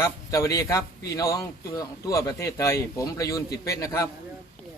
ครับสวัสดีครับพี่น้องทั่วประเทศไทย ผมประยุนจิตเพชรนะครับ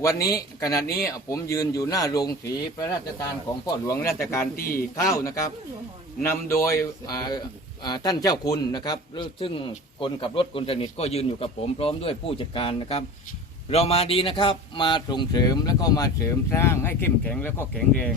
วันนี้ขณะนี้ผมยืนอยู่หน้าโรงสีพระราชทานของพ่อหลวงรัชกาลที่เก้านะครับนำโดยท่านเจ้าคุณนะครับ ซึ่งคนขับรถคนสนิทก็ยืนอยู่กับผมพร้อมด้วยผู้จัดการนะครับ เรามาดีนะครับมาส่งเสริมแล้วก็มาเสริมสร้างให้เข้มแข็งแล้วก็แข็งแรง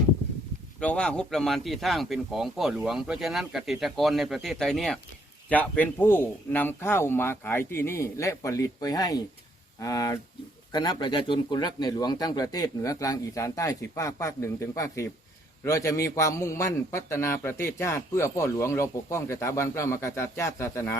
เพราะว่างบประมาณที่สร้างเป็นของพ่อหลวง เพราะฉะนั้นเกษตรกรในประเทศไทยเนี่ย จะเป็นผู้นำข้าวมาขายที่นี่ และผลิตไปให้คณะประชาชนคนรักในหลวงทั้งประเทศเหนือกลางอีสานใต้สิบภาคภาคหนึ่งถึงภาคสิบเราจะมีความมุ่งมั่นพัฒนาประเทศชาติเพื่อพ่อหลวงเราปกป้องสถาบันพระมหากษัตริย์ชาติศาสนา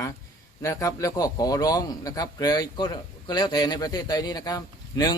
นะครับ แล้วก็ขอร้องนะครับใครก็ก็แล้วแต่ในประเทศไทยนี้นะครับหนึ่ง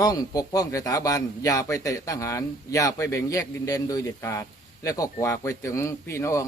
ต้องปกป้องสถาบัน อย่าไปเตะทหาร อย่าไปแบ่งแยกดินแดนโดยเด็ดขาด และก็ขวากไปถึงพี่น้อง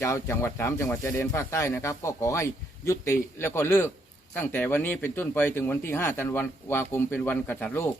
ชาวจังหวัดสามจังหวัดชายแดนภาคใต้นะครับ ก็ขอให้ยุติแล้วก็เลิกตั้งแต่วันนี้เป็นต้นไปถึงวันที่5ธันวาคมเป็นวันกษัตริย์โลก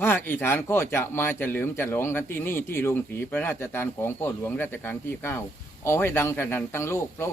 ภาคอีสานก็จะมาเฉลิมฉลองกันที่นี่ที่โรงสีพระราชทานของพ่อหลวงรัชกาลที่เก้าเอาให้ดังสนั่นทั้งโลกเพราะ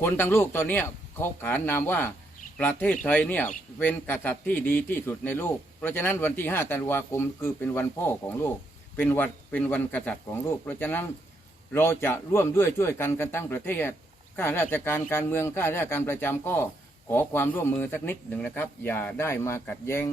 คนทั้งโลกตอนนี้เขาขานนามว่าประเทศไทยเนี่ยเป็นกษัตริย์ที่ดีที่สุดในโลก เพราะฉะนั้นวันที่ 5 ธันวาคมคือเป็นวันพ่อของโลก เป็นวันเป็นวันกษัตริย์ของโลก เพราะฉะนั้นเราจะร่วมด้วยช่วยกันกันตั้งประเทศข้าราชการการเมืองข้าราชการประจำก็ขอความร่วมมือสักนิดหนึ่งนะครับ อย่าได้มากัดแย้ง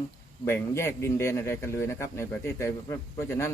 แบ่งแยกดินแดนอะไรกันเลยนะครับ ในประเทศไทยเพราะฉะนั้น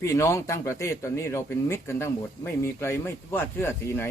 พี่น้องตั้งประเทศตอนนี้เราเป็นมิตรกันทั้งหมด ไม่มีใครไม่ว่าเชื่อสีไหน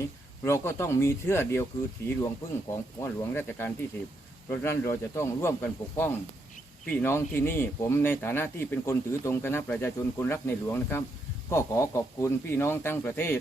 เราก็ต้องมีเชื่อเดียวคือสีหลวงพึ่งของพ่อหลวงรัชกาลที่สิบเพราะฉะนั้นเราจะต้องร่วมกันปกป้อง พี่น้องที่นี่ผมในฐานะที่เป็นคนถือตรงคณะประชาชนคนรักในหลวงนะครับ ก็ขอขอบคุณพี่น้องทั้งประเทศ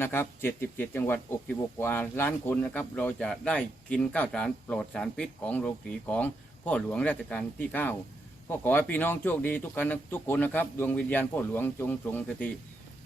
นะครับ 77 จังหวัด60กว่าล้านคนนะครับ เราจะได้กินข้าวสารปลอดสารพิษของโรงสีของพ่อหลวงรัชกาลที่ 9 ก็ขอให้พี่น้องโชคดีทุกคนทุกคนนะครับ ดวงวิญญาณพ่อหลวงจงทรงสติ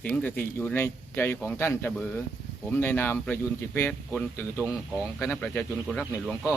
สิงสติอยู่ในใจของท่านเสมอผมในนามประยุนจิตเพชรคนถือตรงของคณะประชาชนคนรักในหลวงก็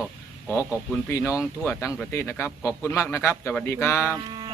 ขอขอบคุณพี่น้องทั่วทั้งประเทศนะครับ ขอบคุณมากนะครับ สวัสดีครับ